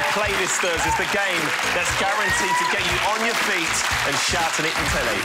Playlisters is the game that's guaranteed to get you on your feet and shouting it in telly.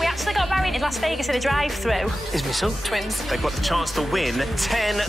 We actually got married in Las Vegas in a drive-through. Is my son? Twins. They've got the chance to win £10,000.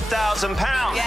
Yeah.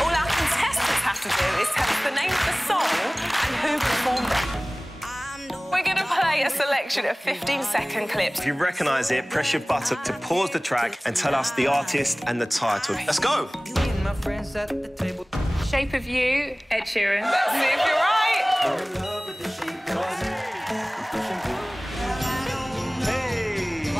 All our contestants have to do is tell us the name of the song play a selection of 15-second clips. If you recognise it, press your button to pause the track and tell us the artist and the title. Let's go. Shape of You, Ed Sheeran. Let's see if you're right.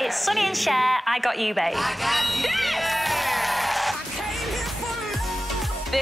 It's Sonny and Cher, I Got You, Babe.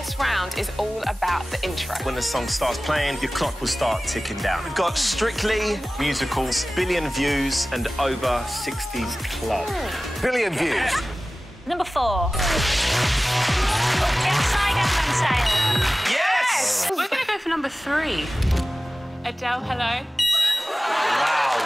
This round is all about the intro. When the song starts playing, your clock will start ticking down. We've got Strictly musicals, billion views, and over 60 club. Billion views. Number four. Inside Gangnam Style. Yes! We're going to go for number three. Adele, hello. Wow.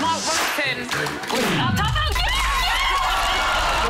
Mark Ronson.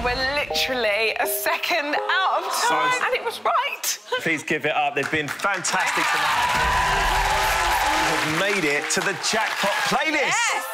We're literally a second out of So- time, and it was right. Please give it up. They've been fantastic tonight. Have made it to the jackpot playlist. Yes.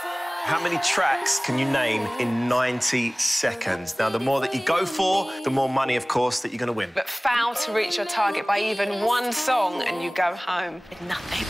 How many tracks can you name in 90 seconds? Now, the more that you go for, the more money, of course, that you're going to win. But fail to reach your target by even one song, and you go home with nothing.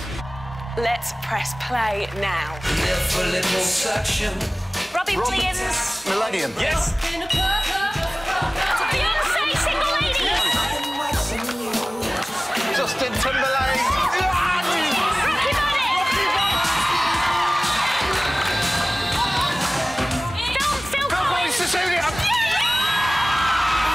Let's press play now. Robbie Williams. Millennium. Yes! Justin Timberlake.